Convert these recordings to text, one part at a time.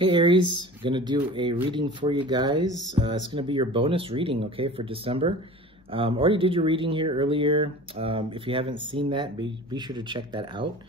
Hey Aries, I'm gonna do a reading for you guys. Uh, it's gonna be your bonus reading, okay, for December. Um, already did your reading here earlier. Um, if you haven't seen that, be, be sure to check that out.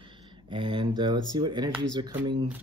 And uh, let's see what energies are coming,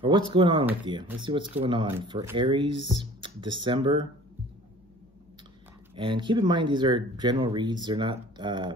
or what's going on with you. Let's see what's going on for Aries, December. And keep in mind, these are general reads. They're not, uh,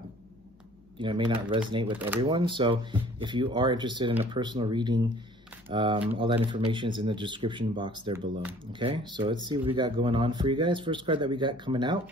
you know, may not resonate with everyone. So if you are interested in a personal reading, um, all that information is in the description box there below. Okay, so let's see what we got going on for you guys. First card that we got coming out,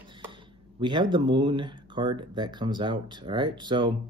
we have the moon card that comes out. All right, so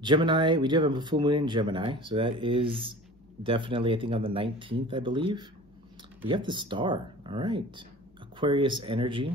Gemini, we do have a full moon in Gemini. So that is definitely, I think, on the 19th, I believe. We have the star. All right, Aquarius energy.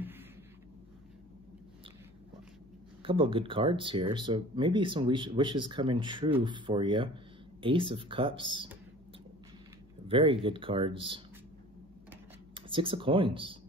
A couple of good cards here. So maybe some wish wishes coming true for you. Ace of Cups. Very good cards. Six of coins.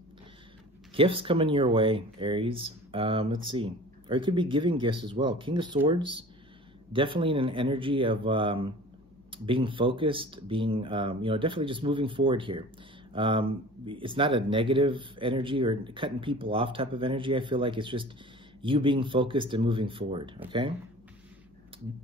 Gifts coming your way, Aries. Um, let's see. Or it could be giving gifts as well. King of Swords. Definitely in an energy of um, being focused, being, um, you know, definitely just moving forward here. Um, it's not a negative energy or cutting people off type of energy. I feel like it's just you being focused and moving forward, okay?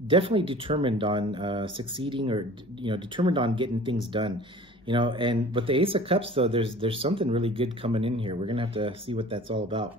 Definitely determined on uh, succeeding or you know determined on getting things done you know and with the ace of cups though there's there's something really good coming in here. We're gonna have to see what that's all about.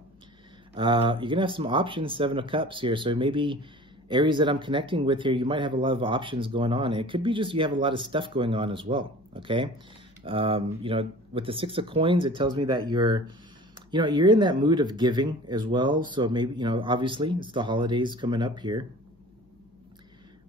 Uh, you're gonna have some options seven of cups here. So maybe Aries that i'm connecting with here you might have a lot of options going on. It could be just you have a lot of stuff going on as well okay? Um, you know with the six of coins it tells me that you're you know you're in that mood of giving as well. So maybe you know obviously it's the holidays coming up here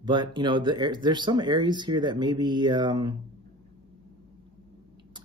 but, you know, the, there's some Aries here that maybe, um,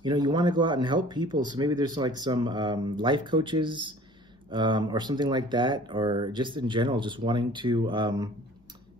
you know, you want to go out and help people. So maybe there's like some um, life coaches um, or something like that, or just in general, just wanting to um,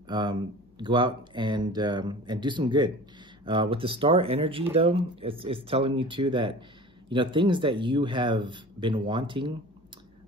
um, go out and um, and do some good. Uh, with the star energy, though, it's, it's telling me too that, you know, things that you have been wanting,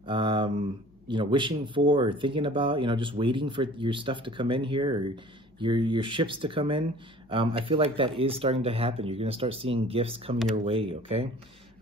um, you know, wishing for or thinking about, you know, just waiting for your stuff to come in here or your your ships to come in. Um, I feel like that is starting to happen. You're going to start seeing gifts come your way, okay?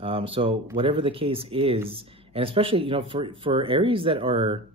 Um, so whatever the case is, and especially, you know, for, for Aries that are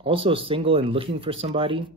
also single and looking for somebody,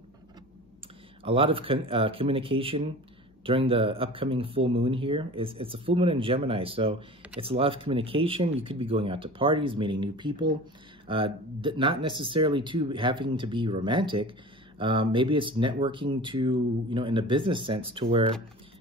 a lot of con uh, communication during the upcoming full moon here. It's, it's a full moon in Gemini, so it's a lot of communication. You could be going out to parties, meeting new people, uh, not necessarily to having to be romantic, um, maybe it's networking to, you know, in a business sense to where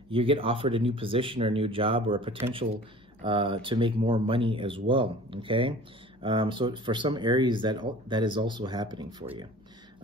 you get offered a new position or a new job or a potential uh, to make more money as well, okay? Um, so for some Aries that that is also happening for you.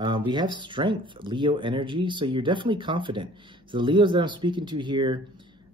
Um, we have strength, Leo energy, so you're definitely confident. So the Leos that I'm speaking to here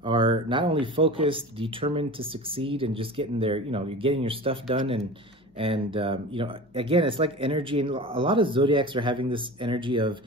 are not only focused, determined to succeed and just getting their, you know, you're getting your stuff done and and, um, you know, again, it's like energy. And a lot of zodiacs are having this energy of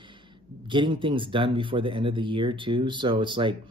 getting things done before the end of the year, too. So it's like,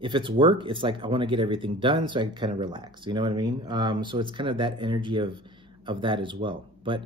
if it's work, it's like, I want to get everything done so I can kind of relax. You know what I mean? Um, so it's kind of that energy of, of that as well. But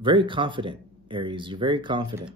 very confident, Aries. You're very confident.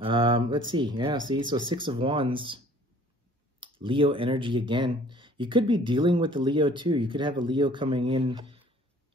Um, let's see. Yeah, see? So Six of Wands. Leo energy again. You could be dealing with the Leo too. You could have a Leo coming in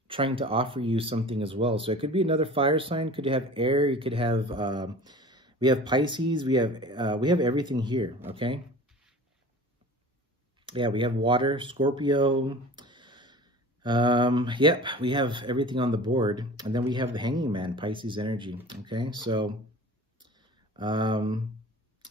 trying to offer you something as well. So it could be another fire sign. Could you have air. You could have, um, we have Pisces. We have, uh, we have everything here. Okay. Yeah, we have water, Scorpio. Um, yep, we have everything on the board. And then we have the hanging man, Pisces energy. Okay. So, um,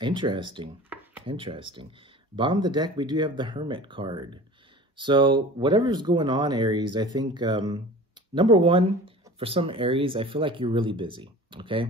interesting. Interesting. Of the deck, we do have the Hermit card. So whatever's going on, Aries, I think, um, number one, for some Aries, I feel like you're really busy, okay?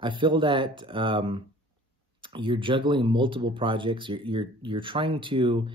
I feel that um, you're juggling multiple projects. You're, you're, you're trying to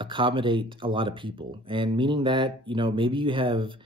accommodate a lot of people. And meaning that, you know, maybe you have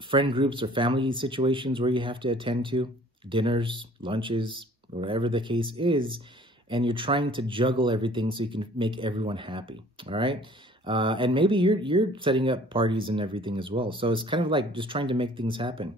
friend groups or family situations where you have to attend to, dinners, lunches, whatever the case is, and you're trying to juggle everything so you can make everyone happy, all right? Uh, and maybe you're you're setting up parties and everything as well. So it's kind of like just trying to make things happen.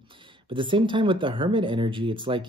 But at the same time with the hermit energy, it's like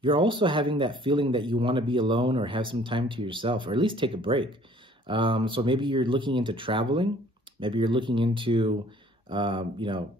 you're also having that feeling that you want to be alone or have some time to yourself or at least take a break. Um, so maybe you're looking into traveling. Maybe you're looking into, um, you know,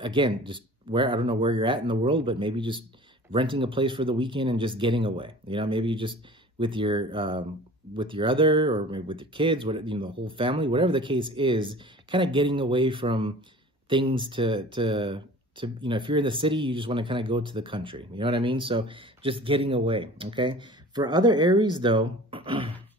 again, just where, I don't know where you're at in the world, but maybe just renting a place for the weekend and just getting away. You know, maybe just with your, um, with your other or maybe with your kids, what, you know, the whole family, whatever the case is, kind of getting away from things to, to, to, you know, if you're in the city, you just want to kind of go to the country. You know what I mean? So just getting away. Okay. For other Aries though,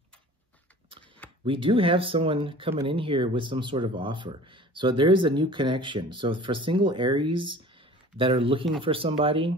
we do have someone coming in here with some sort of offer. So there is a new connection. So for single Aries that are looking for somebody,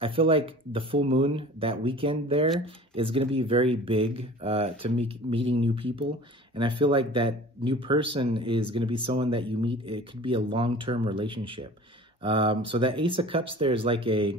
I feel like the full moon that weekend there is going to be very big uh, to meet, meeting new people. And I feel like that new person is going to be someone that you meet. It could be a long-term relationship. Um, so that Ace of Cups there is like a,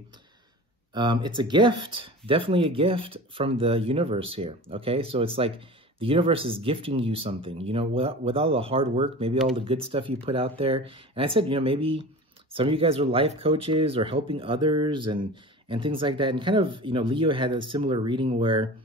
um, it's a gift, definitely a gift from the universe here. Okay, so it's like the universe is gifting you something, you know, with, with all the hard work, maybe all the good stuff you put out there. And I said, you know, maybe some of you guys are life coaches or helping others and, and things like that. And kind of, you know, Leo had a similar reading where,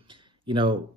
you know,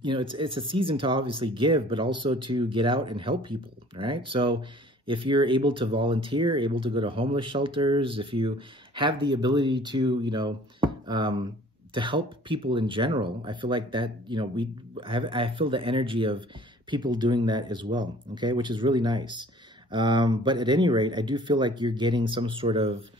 you know, it's, it's a season to obviously give, but also to get out and help people, right? So if you're able to volunteer, able to go to homeless shelters, if you have the ability to, you know, um, to help people in general. I feel like that, you know, we have, I feel the energy of people doing that as well. Okay. Which is really nice. Um, but at any rate, I do feel like you're getting some sort of,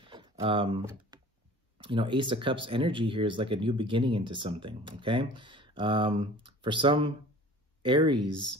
um, you know, Ace of Cups energy here is like a new beginning into something. Okay. Um, for some Aries,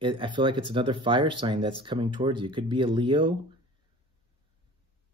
it, I feel like it's another fire sign that's coming towards you. It could be a Leo,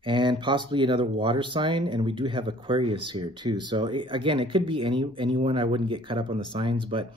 and possibly another water sign. And we do have Aquarius here too. So it, again, it could be any anyone. I wouldn't get caught up on the signs, but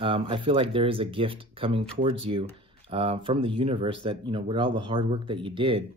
um, I feel like there is a gift coming towards you uh, from the universe that, you know, with all the hard work that you did,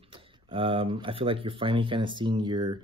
um, I feel like you're finally kind of seeing your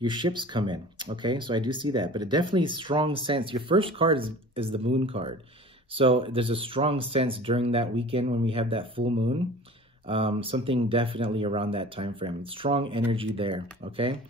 your ships come in. Okay, so I do see that, but it definitely strong sense. Your first card is, is the moon card. So there's a strong sense during that weekend when we have that full moon um, something definitely around that time frame. Strong energy there, okay?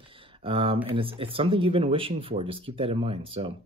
Um, and it's, it's something you've been wishing for. Just keep that in mind. So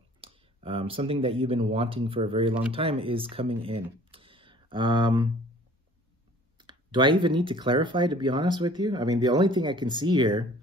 um, something that you've been wanting for a very long time is coming in. Um, do I even need to clarify, to be honest with you? I mean, the only thing I can see here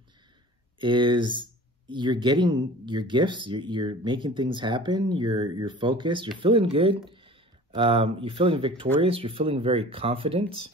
is you're getting your gifts, you're, you're making things happen, you're, you're focused, you're feeling good, um, you're feeling victorious, you're feeling very confident,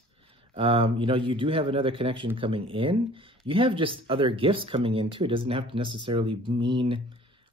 um, you know, you do have another connection coming in. You have just other gifts coming in too. It doesn't have to necessarily mean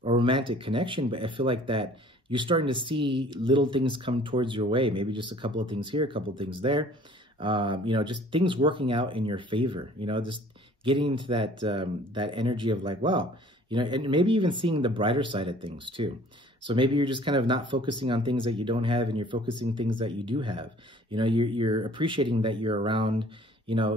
a romantic connection, but I feel like that you're starting to see little things come towards your way. Maybe just a couple of things here, a couple of things there. Um, you know, just things working out in your favor. You know, just getting into that um, that energy of like, wow, you know, and maybe even seeing the brighter side of things too. So maybe you're just kind of not focusing on things that you don't have and you're focusing things that you do have. You know, you're, you're appreciating that you're around, you know,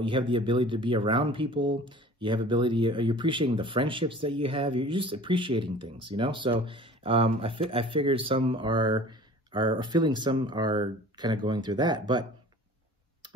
you have the ability to be around people. You have ability, you're appreciating the friendships that you have. You're just appreciating things, you know? So um, I, fi I figured some are, are feeling, some are kind of going through that, but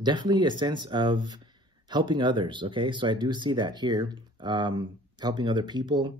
definitely a sense of helping others, okay? So I do see that here, um, helping other people,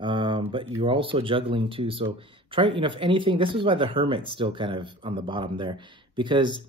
um, but you're also juggling too. So try, you know, if anything, this is why the hermit's still kind of on the bottom there, because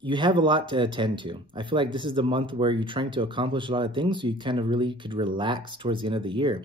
you have a lot to attend to. I feel like this is the month where you're trying to accomplish a lot of things, so you kind of really could relax towards the end of the year.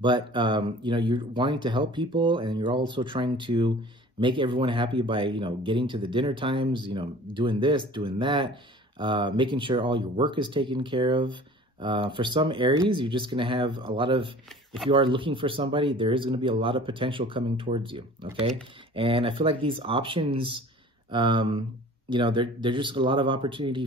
But, um, you know, you're wanting to help people and you're also trying to make everyone happy by, you know, getting to the dinner times, you know, doing this, doing that, uh, making sure all your work is taken care of. Uh, for some Aries, you're just going to have a lot of if you are looking for somebody, there is going to be a lot of potential coming towards you, okay? And I feel like these options, um, you know, they're just a lot of opportunity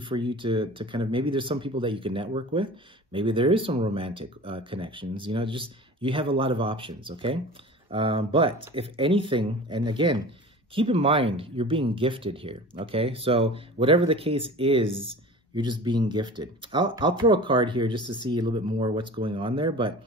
for you to, to kind of, maybe there's some people that you can network with. Maybe there is some romantic uh, connections, you know, just, you have a lot of options, okay? Um, but if anything, and again, keep in mind, you're being gifted here, okay? So whatever the case is, you're just being gifted. I'll, I'll throw a card here just to see a little bit more what's going on there, but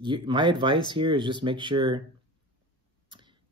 you, my advice here is just make sure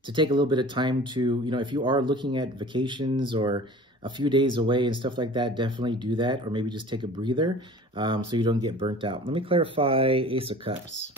to take a little bit of time to, you know, if you are looking at vacations or a few days away and stuff like that, definitely do that. Or maybe just take a breather um, so you don't get burnt out. Let me clarify Ace of Cups.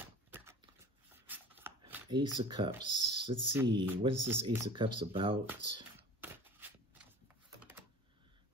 Ace of Cups. Let's see. What is this Ace of Cups about?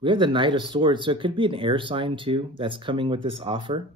We have the Knight of Swords, so it could be an air sign too that's coming with this offer.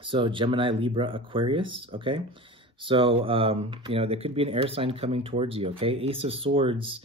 So Gemini, Libra, Aquarius, okay? So, um, you know, there could be an air sign coming towards you, okay? Ace of Swords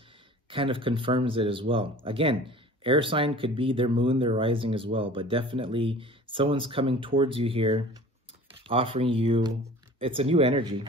kind of confirms it as well. Again, air sign could be their moon, their rising as well, but definitely someone's coming towards you here, offering you, it's a new energy,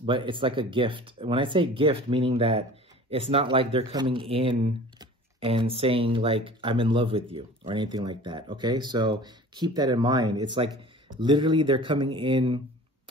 but it's like a gift. When I say gift, meaning that it's not like they're coming in and saying like, I'm in love with you or anything like that. Okay. So keep that in mind. It's like literally they're coming in,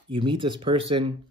you meet this person,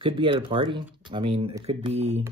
could be at a party. I mean, it could be,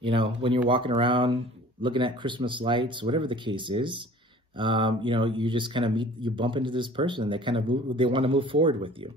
you know, when you're walking around looking at Christmas lights, whatever the case is, um, you know, you just kind of meet, you bump into this person and they kind of move, they want to move forward with you.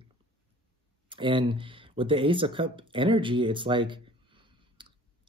And with the Ace of Cup energy, it's like,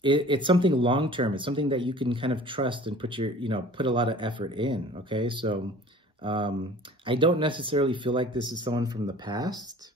it, it's something long term. It's something that you can kind of trust and put your, you know, put a lot of effort in. Okay. So um, I don't necessarily feel like this is someone from the past.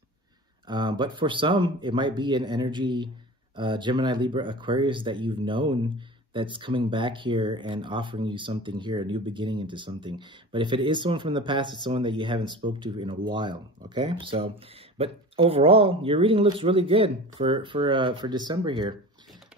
Um, but for some, it might be an energy, uh, Gemini, Libra, Aquarius that you've known that's coming back here and offering you something here, a new beginning into something. But if it is someone from the past, it's someone that you haven't spoke to in a while. Okay. So, but overall, your reading looks really good for, for, uh, for December here.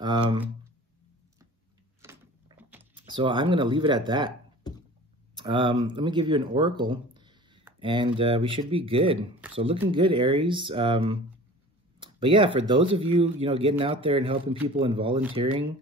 Um, so I'm going to leave it at that. Um, let me give you an oracle, and uh, we should be good. So looking good, Aries. Um, but yeah, for those of you, you know, getting out there and helping people and volunteering,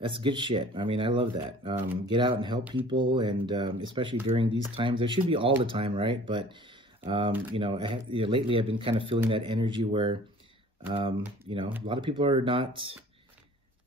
that's good shit. I mean, I love that. Um, get out and help people, and um, especially during these times. It should be all the time, right? But, um, you know, have, you know, lately I've been kind of feeling that energy where, um, you know, a lot of people are not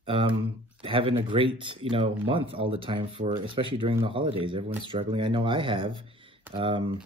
um, having a great, you know, month all the time for, especially during the holidays. Everyone's struggling. I know I have. Um,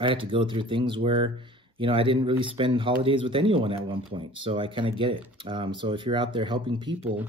I had to go through things where, you know, I didn't really spend holidays with anyone at one point. So I kind of get it. Um, so if you're out there helping people,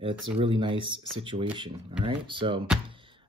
it's a really nice situation. All right. So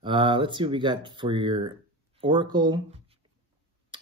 uh, let's see what we got for your Oracle.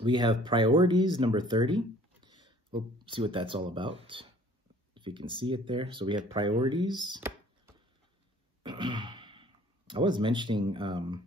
We have priorities, number 30. We'll see what that's all about if you can see it there. So we have priorities. I was mentioning um,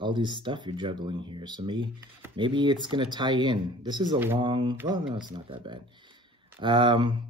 all these stuff you're juggling here. So maybe, maybe it's going to tie in. This is a long, well, no, it's not that bad. Um,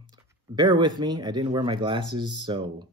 bear with me. I didn't wear my glasses, so,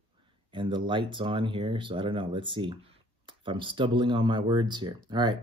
and the light's on here. So I don't know. Let's see if I'm stumbling on my words here. All right.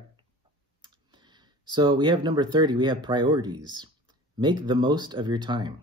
So we have number 30. We have priorities. Make the most of your time.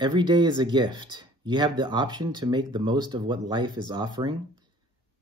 Every day is a gift. You have the option to make the most of what life is offering.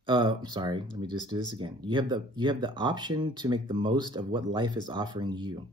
Uh, sorry, let me just do this again. You have the you have the option to make the most of what life is offering you.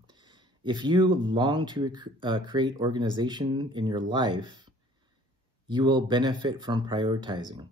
If you long to uh, create organization in your life, you will benefit from prioritizing.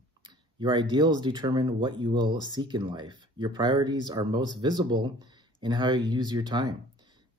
Your ideals determine what you will seek in life. Your priorities are most visible in how you use your time.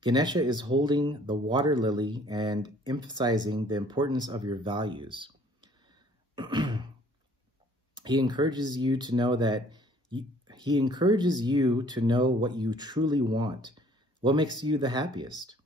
Ganesha is holding the water lily and emphasizing the importance of your values. he encourages you to know that you, he encourages you to know what you truly want, what makes you the happiest.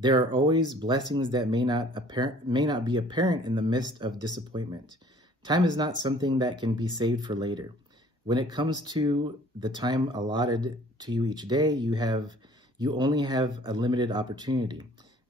There are always blessings that may not apparent may not be apparent in the midst of disappointment. Time is not something that can be saved for later. When it comes to the time allotted to you each day, you have you only have a limited opportunity.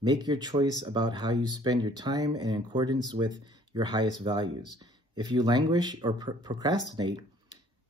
Make your choice about how you spend your time in accordance with your highest values. If you languish or pr procrastinate,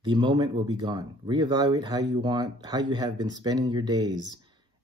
the moment will be gone. Reevaluate how you want, how you have been spending your days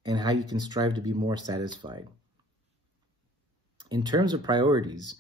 and how you can strive to be more satisfied. In terms of priorities,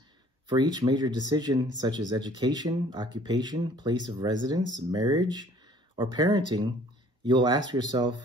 for each major decision such as education, occupation, place of residence, marriage, or parenting, you'll ask yourself,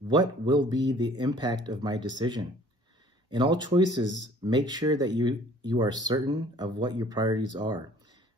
what will be the impact of my decision? In all choices, make sure that you, you are certain of what your priorities are.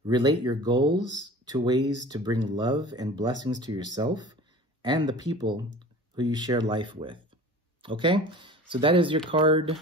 Relate your goals to ways to bring love and blessings to yourself and the people who you share life with. Okay, so that is your card.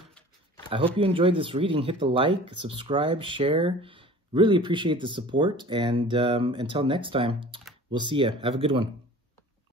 I hope you enjoyed this reading. Hit the like, subscribe, share. Really appreciate the support. And um, until next time, we'll see you. Have a good one.